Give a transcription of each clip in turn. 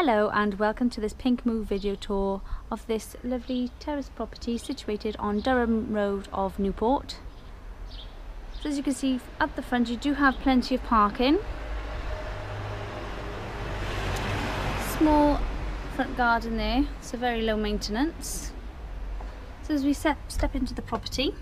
Hello and welcome to this Pinkmove video tour of this lovely terrace property situated on Durham Road of Newport. So as you can see at the front you do have plenty of parking. Small front garden there, so very low maintenance. So as we step, step into the property,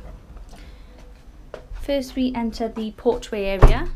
first we enter the porchway area.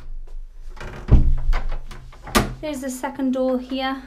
There's the second door here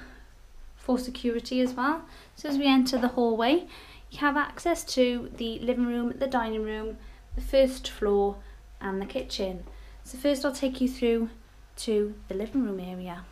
for security as well. So as we enter the hallway, you have access to the living room, the dining room, the first floor and the kitchen. So first I'll take you through to the living room area.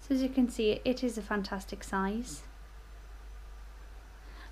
So as you can see, it is a fantastic size.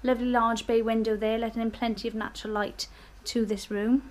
Lovely large bay window there, letting in plenty of natural light to this room.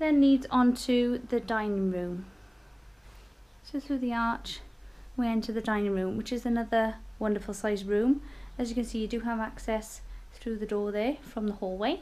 Then leads on to the dining room. So through the arch we enter the dining room which is another wonderful sized room. As you can see you do have access through the door there from the hallway.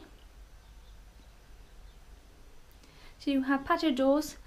So you have patio doors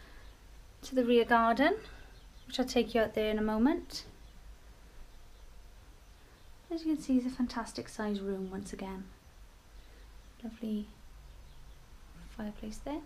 to the rear garden which I'll take you out there in a moment. As you can see it's a fantastic sized room once again. Lovely fireplace there.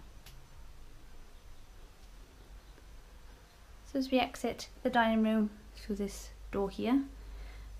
As we exit the dining room through this door here,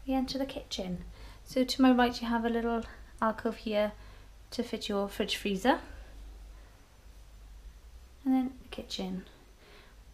we enter the kitchen. So to my right you have a little alcove here to fit your fridge freezer. And then the kitchen.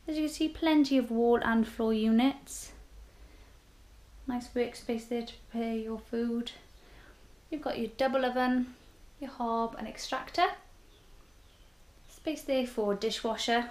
As you can see plenty of wall and floor units. Nice workspace there to prepare your food. You've got your double oven, your hob and extractor. Space there for dishwasher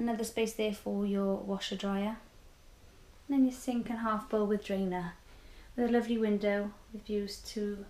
another space there for your washer dryer and then your sink and half bowl with drainer with a lovely window with views to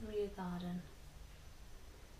the rear garden.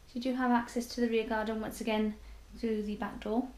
So you do have access to the rear garden once again through the back door.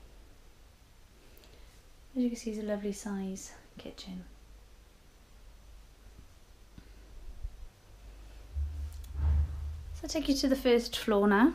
As you can see it's a lovely size kitchen. So I'll take you to the first floor now.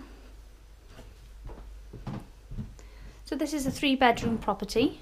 So this is a three bedroom property.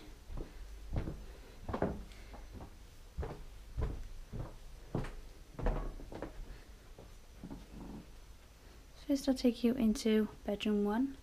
First I'll take you into bedroom one.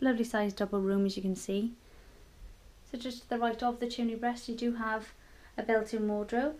Lovely sized double room as you can see. So just to the right of the chimney breast you do have a built-in wardrobe.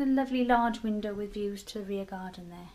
A lovely large window with views to the rear garden there.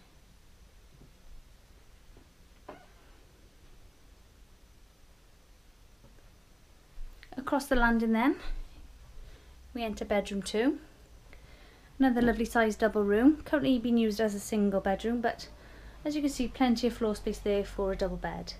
Across the landing then, we enter bedroom two. Another lovely sized double room, currently being used as a single bedroom, but as you can see, plenty of floor space there for a double bed.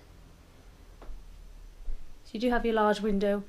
So you do have your large window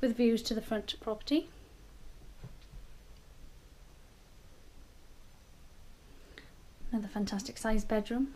with views to the front property. Another fantastic sized bedroom.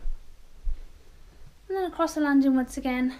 And then across the landing once again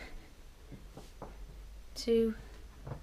to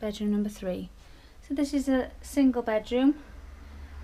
bedroom number three. So this is a single bedroom,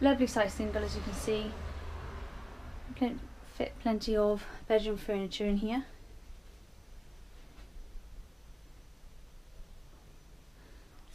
lovely size single as you can see. Pl fit plenty of bedroom furniture in here.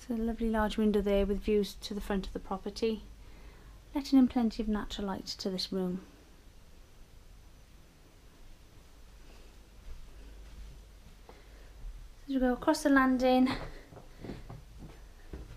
So a lovely large window there with views to the front of the property, letting in plenty of natural light to this room. As we go across the landing,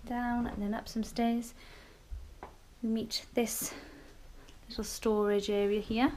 down and then up some stairs. We meet this little storage area here.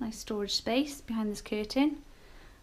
Nice storage space behind this curtain.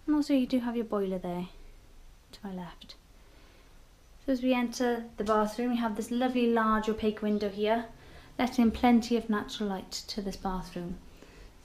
And also you do have your boiler there to my left. So as we enter the bathroom we have this lovely large opaque window here letting in plenty of natural light to this bathroom.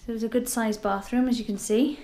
So it's a good sized bathroom as you can see.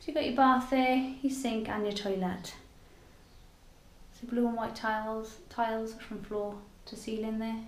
So you've got your bath there your sink and your toilet blue and white tiles, tiles from floor to ceiling there.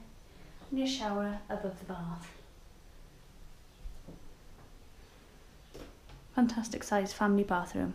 And your shower above the bath. Fantastic size family bathroom.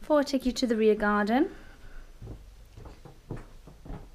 Before I take you to the rear garden,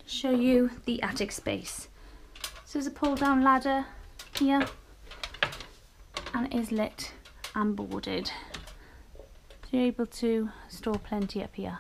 show you the attic space. So there's a pull down ladder here and it is lit and boarded. So you're able to store plenty up here.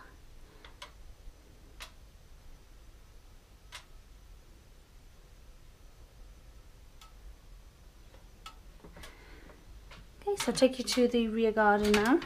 I'll take you to the rear garden now.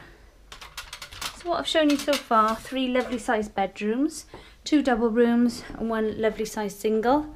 So what I've shown you so far, three lovely sized bedrooms, two double rooms and one lovely sized single.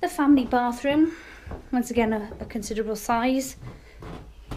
The family bathroom, once again a, a considerable size.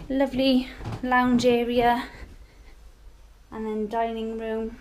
Lovely lounge area and then dining room.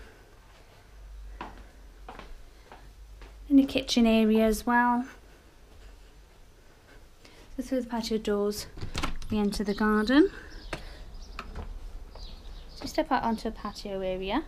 And a kitchen area as well. So through the patio doors enter the garden. So step out onto a patio area.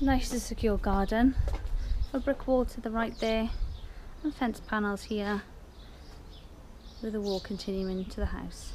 Nice and secure garden. A brick wall to the right there and fence panels here with a wall continuing to the house.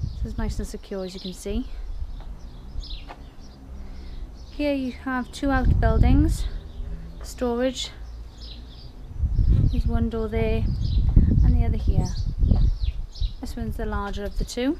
So it's nice and secure as you can see. Here you have two outbuildings, storage. There's one door there the other here. This one's the larger of the two.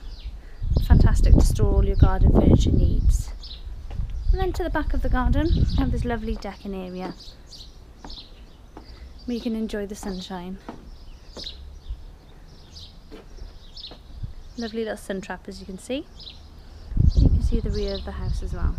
Fantastic to store all your garden furniture needs. And then to the back of the garden, we have this lovely decking area where you can enjoy the sunshine. Lovely little sun trap as you can see. You can see the rear of the house as well.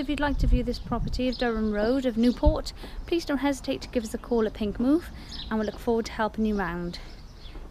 If you'd like to view this property of Durham Road of Newport, please don't hesitate to give us a call at Pinkmove and we'll look forward to helping you round.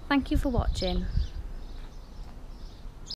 Thank you for watching.